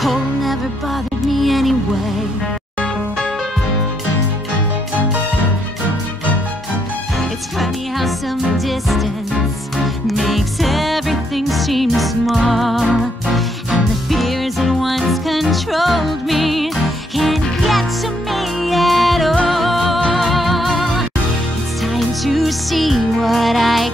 Cold never bothered me anyway. It's funny how some distance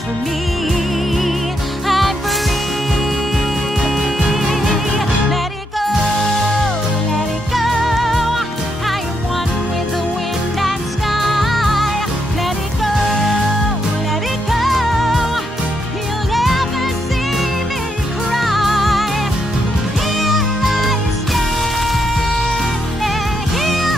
for me.